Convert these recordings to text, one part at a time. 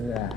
Y'all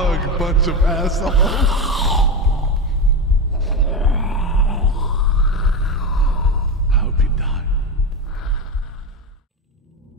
are a bunch of assholes.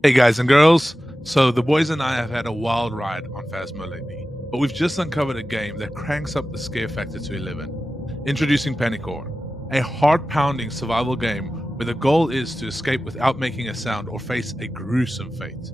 Hey guys and girls, so the boys and I have had a wild ride on Phasmo lately, but we've just uncovered a game that cranks up the scare factor to 11. Introducing Panicore, a heart-pounding survival game where the goal is to escape without making a sound or face a gruesome fate.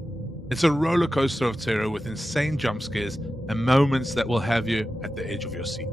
It's a roller coaster of terror with insane jump scares and moments that will have you at the edge of your seat.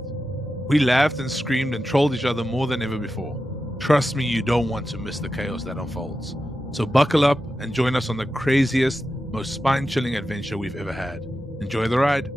We laughed and screamed and trolled each other more than ever before. Trust me, you don't want to miss the chaos that unfolds. So buckle up and join us on the craziest, most spine chilling adventure we've ever had. Enjoy the ride.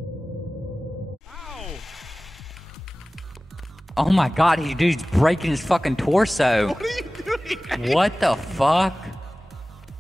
Oh my god, he dude's breaking his fucking torso. What are you doing? What the fuck?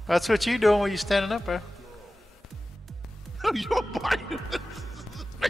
That's what you doing when you're standing up there. your body.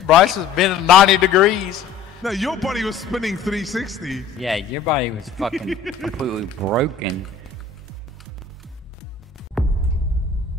Bryce has been at 90 degrees. No, your body was spinning 360. Yeah, your body was fucking completely broken.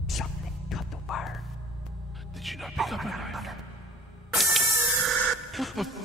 Something cut the wire. Did you not pick up a knife? What the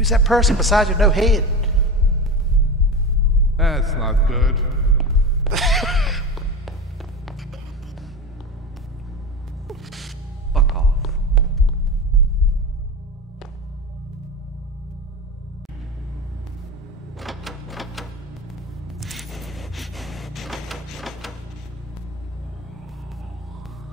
Who's that person beside you? No head. That's not good.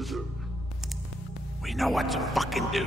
zero, intelligence. We know what to fucking do.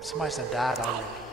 Somebody's done died already.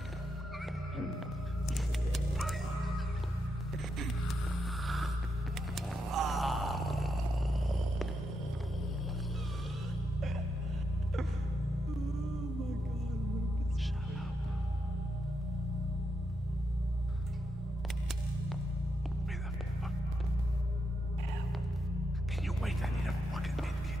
Wait? I need a fucking medkit.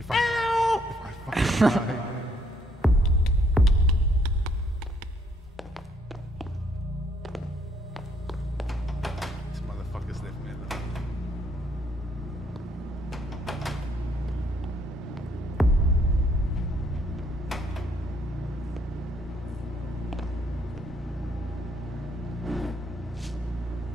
If I, if I fucking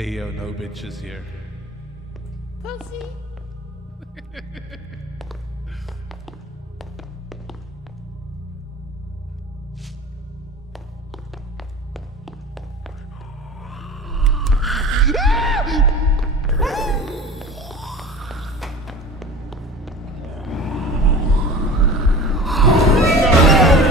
Hey yo, no bitches here. I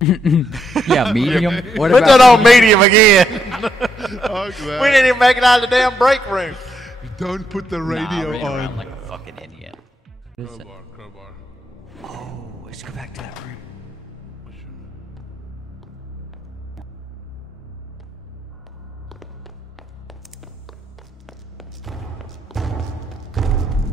Yeah, medium. What Put about that on medium again. Oh, we didn't even make it out of the damn break room. Don't put the Nah, radio running around on. like a fucking idiot. Listen. Crowbar, crowbar. Oh, let's go back to that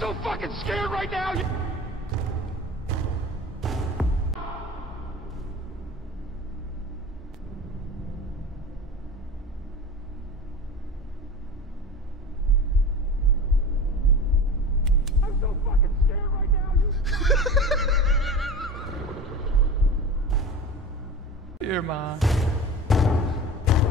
so fucking scared right now. I'm so fucking scared right now. you- Here, ma.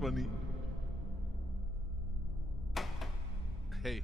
Funny. Hey.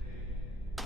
I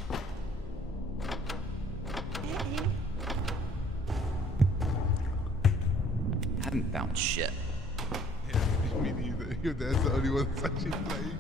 Haven't found shit. Yeah, me neither. Your dad's the only one that's actually playing.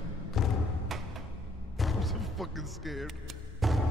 I'm so fucking scared.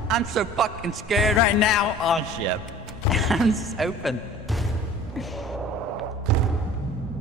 I'm so fucking scared right now. Oh shit. Hands open.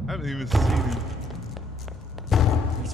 I haven't even seen him.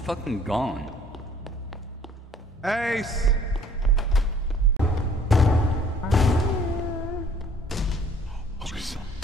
He's fucking gone. Ace!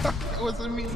that wasn't me.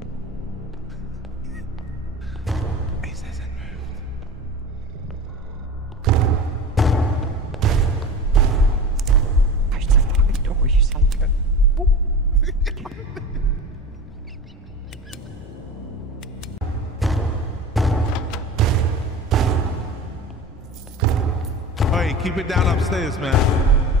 Keep it down upstairs, man.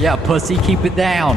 Yeah, pussy, keep it down.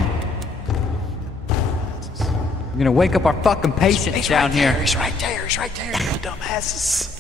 You're gonna wake up our fucking patients down here. He's right there. He's right there. You dumbasses.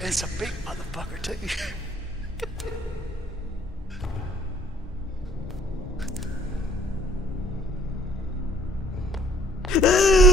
It's a big motherfucker too. Step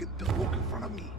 Fucking don't walk in front of me.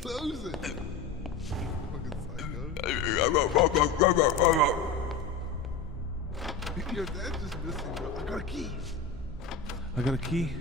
Close it. Your dad's just missing, bro. I got a key. I got a key.